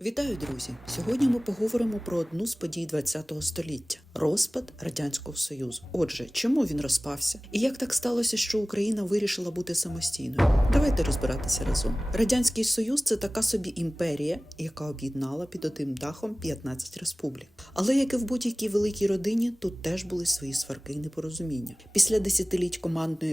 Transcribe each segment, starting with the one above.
Вітаю, друзі! Сьогодні ми поговоримо про одну з подій ХХ століття розпад радянського союзу. Отже, чому він розпався, і як так сталося, що Україна вирішила бути самостійною? Давайте розбиратися разом. Радянський Союз це така собі імперія, яка об'єднала під одним дахом 15 республік. Але як і в будь-якій великій родині, тут теж були свої сварки і непорозуміння. Після десятиліть командної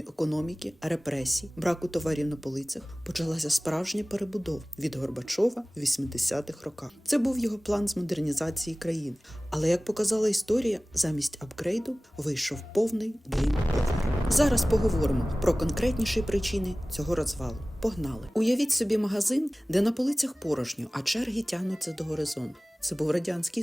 економіки, репресій, браку товарів на полицях почалася справжня перебудова від Горбачова 80 90-х роках. Це був його план з модернізації країни. Але як показала історія, замість апгрейду вийшов повний гейм-овер. Зараз поговоримо про конкретніші причини цього розвалу. Погнали! Уявіть собі магазин, де на полицях порожньо, а черги тягнуться до горизонту. Це був радянський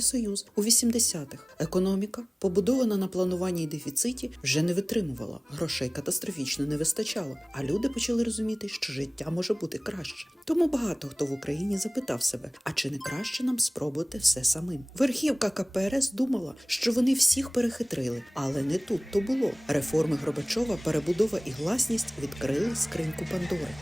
союз у 80-х. Економіка, побудована на плануванні і дефіциті, вже не витримувала. Грошей катастрофічно не вистачало. А люди почали розуміти, що життя може бути краще. Тому багато хто в Україні запитав себе: а чи не краще нам спробувати все самим? Верхівка КПРС думала, що вони всіх перехитрили, але не тут то було. Реформи Горбачова, перебудова і гласність відкрили скриньку Пандори.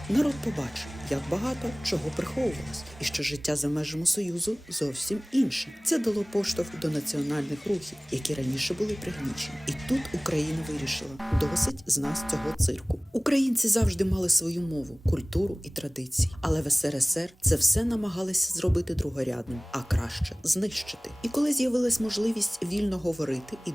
Народ побачив, як багато чого приховувалось, і що життя за межами союзу зовсім інше. Це дало поштовх до національних рухів, які раніше були пригнічені. І тут Україна вирішила досить з нас цього цирку. Українці завжди мали свою мову, культуру і традиції, але в СРСР це все намагалися зробити другорядним, а краще знищити. І коли з'явилась можливість вільно говорити і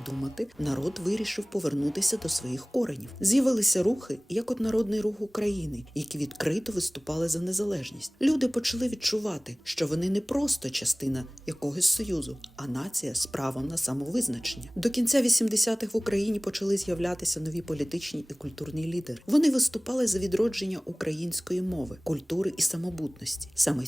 думати, народ вирішив повернутися до своїх коренів. З'явилися рухи, як от народний рух України, які відкрито виступали за незалежність. Люди почали відчувати, що вони не просто частина якогось союзу, а нація з правом на самовизначення. До кінця 80-х в Україні почали з'являтися нові політичні і культурні лідери. Вони виступали за відродження української мови, культури і самобутності. Саме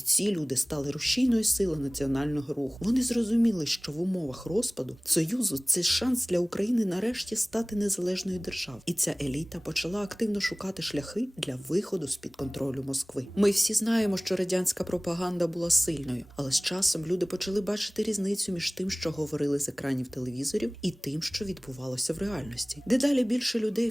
ці люди стали рушійною силою національного руху. Вони зрозуміли, що в умовах розпаду союзу це шанс для України нарешті стати незалежною державою. І ця еліта почала активно шукати шляхи для виходу з під контролю Москви. Ми всі знаємо, що радянська пропаганда була сильною, але з часом люди почали бачити різницю між тим, що говорили з екранів телевізорів, і тим, що відбувалося в реальності. Дедалі більше людей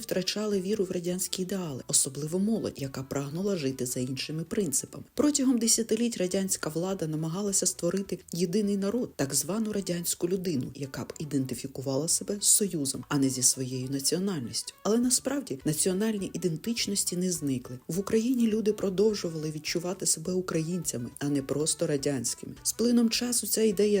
втрачали віру в радянські ідеали, особливо молодь, яка прагнула жити за іншими принципами. Протягом десятиліть радянська влада намагалася створити єдиний народ, так звану радянську людину, яка б ідентифікувала себе з союзом, а не зі своєю національністю. Але насправді національні ідентичності не зникли. В Україні люди продовжували відчувати себе українцями, а не просто радянськими. З плином часу ця ідея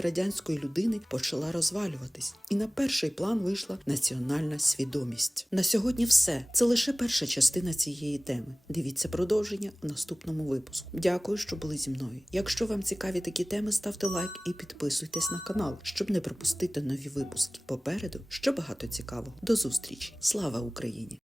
радянської людини почала розвалюватись, і на перший план вийшла національна свідомість. На сьогодні все. Це лише перша частина цієї теми. Дивіться продовження в наступному випуску. Дякую, що були зі мною. Якщо вам цікаві такі теми, ставте лайк і підписуйтесь на канал, щоб не пропустити нові випуски. Попереду ще багато цікавого. До зустрічі! Слава Україні!